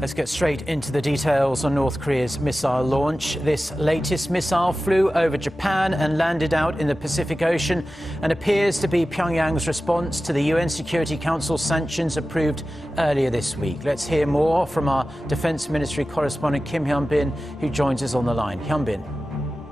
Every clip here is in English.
Let's get straight into the details on North Korea's missile launch. This latest missile flew over Japan and landed out in the Pacific Ocean and appears to be Pyongyang's response to the UN Security Council sanctions approved earlier this week. Let's hear more from our Defense Ministry correspondent Kim Hyun Bin, who joins us on the line. Hyun Bin.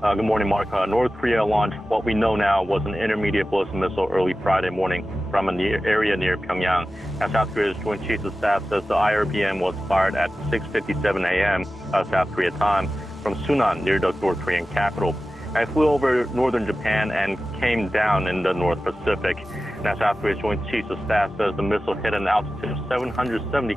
Uh, good morning, Mark. Uh, North Korea launched what we know now was an intermediate ballistic missile early Friday morning from an area near Pyongyang. As South Korea's Joint Chiefs of Staff says the IRBM was fired at 6.57 a.m. Uh, South Korea time from Sunan near the North Korean capital. it flew over northern Japan and came down in the North Pacific. Now, South Korea's Joint Chiefs of Staff says the missile hit an altitude of 770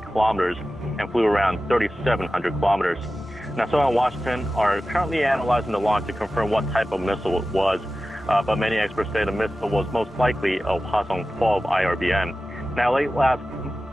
kilometers and flew around 3,700 kilometers. NASA and Washington are currently analyzing the launch to confirm what type of missile it was, uh, but many experts say the missile was most likely a Hwasong-12 IRBM. Now, late last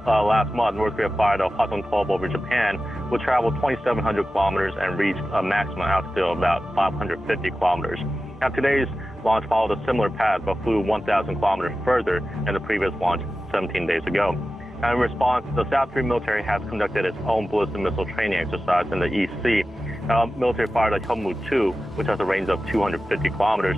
uh, last month, North Korea fired a Hwasong-12 over Japan, which traveled 2,700 kilometers and reached a maximum altitude of about 550 kilometers. Now, today's launch followed a similar path, but flew 1,000 kilometers further than the previous launch 17 days ago. In response, the South Korean military has conducted its own ballistic missile training exercise in the East Sea. Uh, military fired a Hyunmoo-2, which has a range of 250 kilometers.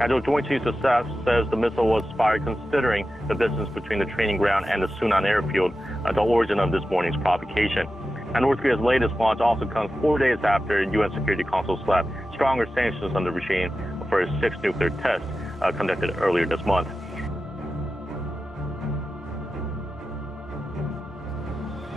And the Joint Chiefs of Staff says the missile was fired considering the distance between the training ground and the Sunan airfield, uh, the origin of this morning's provocation. And North Korea's latest launch also comes four days after UN Security Council slapped stronger sanctions on the regime for its sixth nuclear test uh, conducted earlier this month.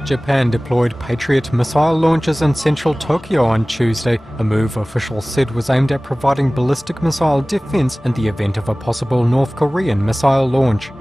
Japan deployed Patriot missile launchers in central Tokyo on Tuesday, a move officials said was aimed at providing ballistic missile defense in the event of a possible North Korean missile launch.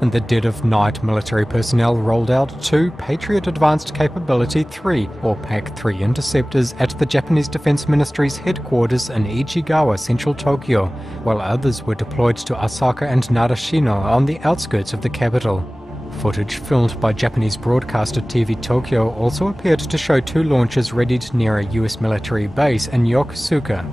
In the dead of night, military personnel rolled out two Patriot Advanced Capability 3, or PAC 3 interceptors at the Japanese Defense Ministry's headquarters in Ichigaya, central Tokyo, while others were deployed to Asaka and Narashino on the outskirts of the capital. Footage filmed by Japanese broadcaster TV Tokyo also appeared to show two launches readied near a US military base in Yokosuka.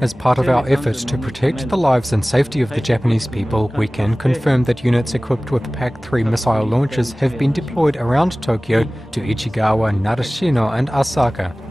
As part of our effort to protect the lives and safety of the Japanese people, we can confirm that units equipped with PAC 3 missile launchers have been deployed around Tokyo to Ichigaya, Narashino, and Asaka.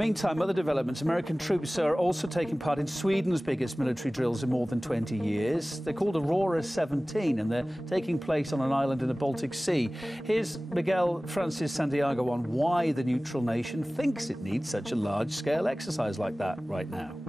Meantime, other developments. American troops are also taking part in Sweden's biggest military drills in more than 20 years. They're called Aurora 17 and they're taking place on an island in the Baltic Sea. Here's Miguel Francis Santiago on why the neutral nation thinks it needs such a large-scale exercise like that right now.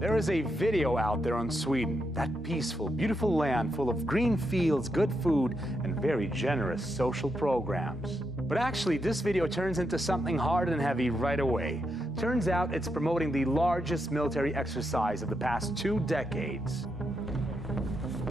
There is a video out there on Sweden, that peaceful, beautiful land full of green fields, good food, and very generous social programs. But actually, this video turns into something hard and heavy right away. Turns out it's promoting the largest military exercise of the past two decades.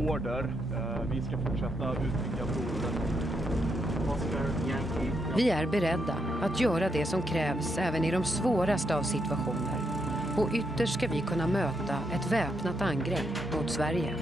Order. Eh, vi ska fortsätta utnyttja Vi är beredda att göra det som krävs även i de svåraste av situationer. Och ytterst ska vi kunna möta ett väpnat angrepp mot Sverige.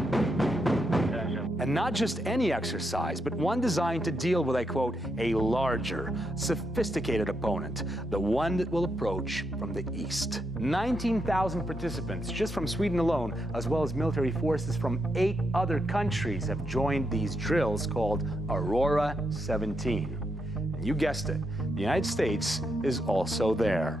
Not just any exercise, but one designed to deal with, I quote, a larger, sophisticated opponent, the one that will approach from the east. 19,000 participants just from Sweden alone, as well as military forces from eight other countries, have joined these drills called Aurora 17. And you guessed it, the United States is also there.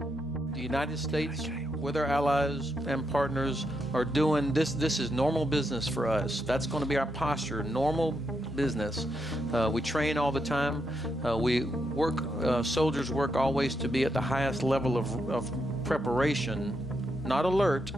The United States with our allies and partners are doing this. This is normal business for us. That's going to be our posture, normal business. Uh, we train all the time. Uh, we work, uh, soldiers work always to be at the highest level of, of preparation, not alert,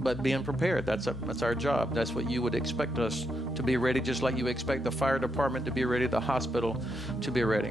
but being prepared. That's, a, that's our job. That's what you would expect us to be ready, just like you expect the fire department to be ready, the hospital to be ready.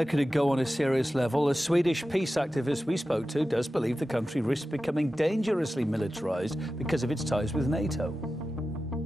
Where could it go on a serious level? A Swedish peace activist we spoke to does believe the country risks becoming dangerously militarized because of its ties with NATO.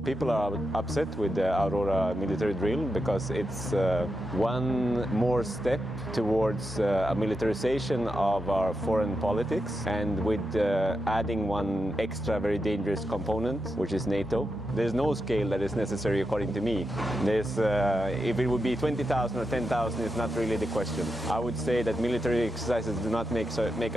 People are upset with the Aurora military drill because it's uh, one more step towards uh, a militarization of our foreign politics and with uh, adding one extra very dangerous component, which is NATO. There's no scale that is necessary according to me. There's, uh, if it would be 20,000 or 10,000 it's not really the question. I would say that military exercises do not make, make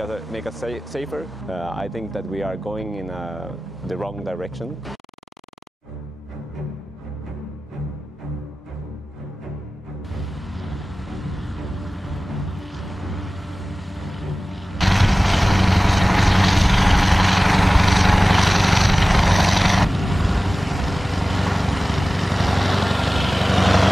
us, make us safer. Uh, I think that we are going in uh, the wrong direction.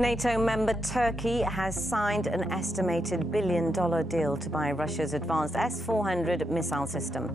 NATO member Turkey has signed an estimated billion dollar deal to buy Russia's advanced S 400 missile system.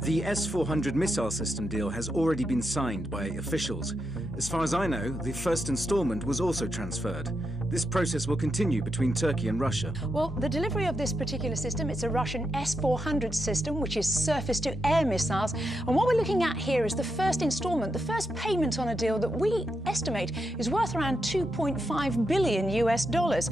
The S 400 missile system deal has already been signed by officials. As far as I know, the first installment was also transferred. This process will continue between Turkey and Russia. Well, the delivery of this particular system, it's a Russian S-400 system, which is surface-to-air missiles. And what we're looking at here is the first installment, the first payment on a deal that we estimate is worth around 2.5 billion US dollars.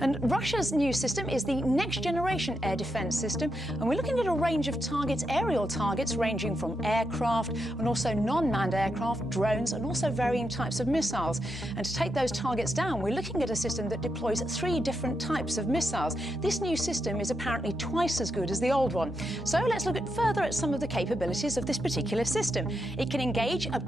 And Russia's new system is the next-generation air defense system. And we're looking at a range of targets, aerial targets, ranging from aircraft and also non-manned aircraft, drones, and also varying types of missiles. And to take those targets down, we're looking at a system that deploys three different types of missiles. This new system is apparently twice as good as the old one. So let's look at further at some of the capabilities of this particular system. It can engage up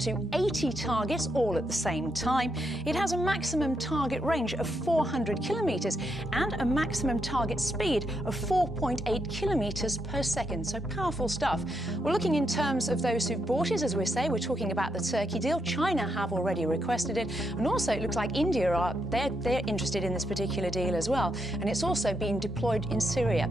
to 80 targets all at the same time. It has a maximum target range of 400 kilometers and a maximum target speed of 4.8 kilometers per second. So powerful stuff. We're looking in terms of those who've bought it, as we say. We're talking about the Turkey deal. China have already requested it. And also it looks like India are, they're, they're interested in this particular deal as well. And it's also being deployed in Syria.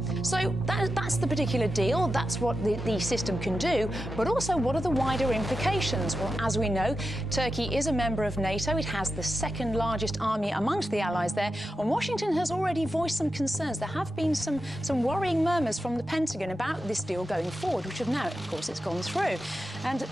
So that, that's the particular deal. That's what the, the system can do. But also, what are the wider implications? Well, as we know, Turkey is a member of NATO. It has the second largest army amongst the allies there. And Washington has already voiced some concerns. There have been some, some worrying murmurs from the Pentagon about this deal going forward, which have now, of course, it's gone through. And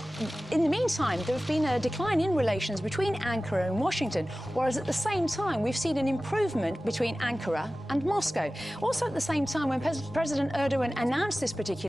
in the meantime, there have been a decline in relations between Ankara and Washington, whereas at the same time, we've seen an improvement between Ankara and Moscow. Also, at the same time, when President Erdogan announced this particular